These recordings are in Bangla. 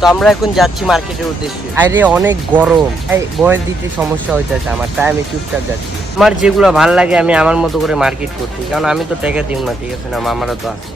তো আমরা এখন যাচ্ছি মার্কেটের উদ্দেশ্যে। আরে অনেক গরম। এই বয়ের দিতে সমস্যা হইতেছে আমার তাই আমি চুপচাপ যাচ্ছি। আমার যেগুলো ভালো লাগে আমি আমার মতো করে মার্কেট করছি কারণ আমি তো টাকা দিব না ঠিক আছে না আমারও তো আছে।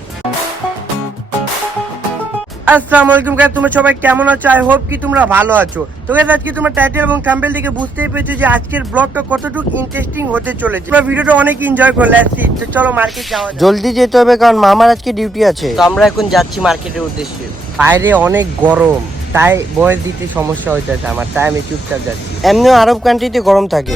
আসসালামু আলাইকুম গাইস তোমরা সবাই কেমন আছো? আই হোপ কি তোমরা ভালো আছো। তো গাইস আজকে তোমরা টাইটেল এবং থাম্বনেল দেখে বুঝতেই পেরেছ যে আজকের ব্লগটা কতটুকু ইন্টারেস্টিং হতে চলেছে। তোমরা ভিডিওটা অনেক এনজয় করলে আসছি তো চলো মার্কেট যাওয়া জলদি যেতে হবে কারণ মামার আজকে ডিউটি আছে। তো আমরা এখন যাচ্ছি মার্কেটের উদ্দেশ্যে। বাইরে অনেক গরম, তাই বয়স দিতে সমস্যা হইতেছে আমার, তাই আমি চুপচাপ যাচ্ছি। এমনিও আরব কান্ট্রিতে গরম থাকে।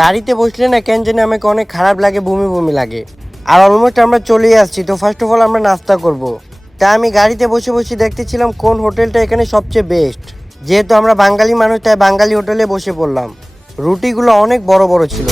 গাড়িতে বসলে না কেন জানি আমাকে অনেক খারাপ লাগে, বমি বমি লাগে। আর অলমোস্ট আমরা চলেই আসছি, তো ফার্স্ট অফ অল আমরা নাস্তা করব। তাই আমি গাড়িতে বসে বসে দেখতেছিলাম কোন হোটেলটা এখানে সবচেয়ে বেস্ট যেহেতু আমরা বাঙালি মানুষ, তাই বাঙালি হোটেলে বসে পড়লাম। রুটিগুলো অনেক বড় বড় ছিল।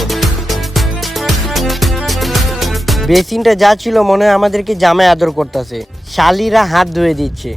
বেসিনটা যা ছিল মনে হয় আমাদেরকে জামায় আদর করতেছে। শালিরা হাত ধুয়ে দিচ্ছে।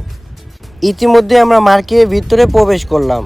ইতিমধ্যে আমরা মার্কেটের ভিতরে প্রবেশ করলাম।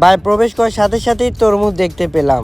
বাই প্রবেশ করার সাথে সাথেই তরমুজ দেখতে পেলাম।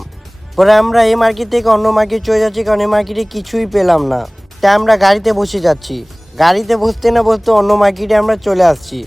পরে আমরা এই মার্কেট থেকে অন্য মার্কেট চলে যাচ্ছি, কারণ এই মার্কেটে কিছুই পেলাম না। তাই আমরা গাড়িতে বসে যাচ্ছি। গাড়িতে বসতে না বসতে অন্য মার্কেটে আমরা চলে আসছি।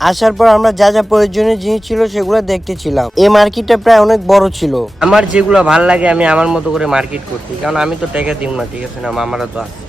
আসার পর আমরা যা যা প্রয়োজনীয় জিনিস ছিল সেগুলো দেখতেছিলাম। এই মার্কেটটা প্রায় অনেক বড় ছিল। আমার যেগুলো ভালো লাগে আমি আমার মতো করে মার্কেট করছি। কারণ আমি তো টাকা দিব না, ঠিক আছে না? আমারও তো আছে।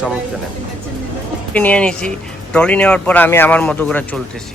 সমস্যা নেই। নিয়ে নিছি। ট্রলি নেওয়ার পর আমি আমার মতো করে চলতেছি।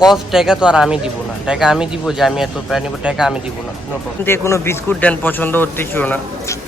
কস্ট টাকা তো আর আমি দিব না। টাকা আমি দিব যে আমি এত প্যারা নিব, টাকা আমি দিব না। দিয়ে কোনো বিস্কুট দেন পছন্দ হতেছিল না।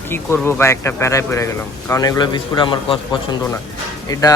কি করব বা একটা প্যারায় পড়ে গেলাম। কারণ এগুলো বিস্কুট আমার কস্ট পছন্দ না। এটা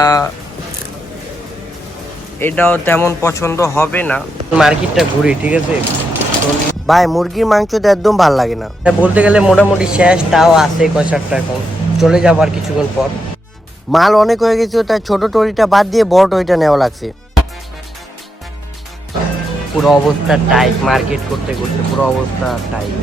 এটাও তেমন পছন্দ হবে না। মার্কেটটা ঘুরি ঠিক আছে? ভাই মুরগির মাংস তো একদম ভালো লাগে না। বলতে গেলে মোটামুটি শেষ তাও আছে কষারটা এখন। চলে যাব আর কিছুক্ষণ পর। মাল অনেক হয়ে গেছে তাই ছোট টরিটা বাদ দিয়ে বড় টরিটা নেওয়া লাগছে। পুরো অবস্থা টাইট মার্কেট করতে করতে পুরো অবস্থা টাইট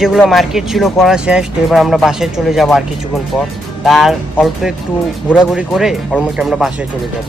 যেগুলো মার্কেট ছিল করা শেষ, তো এবার আমরা বাসে চলে যাব আর কিছুক্ষণ পর। তার অল্প একটু ঘোরাঘুরি করে অলমোস্ট আমরা বাসে চলে যাব।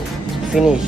ফিনিশ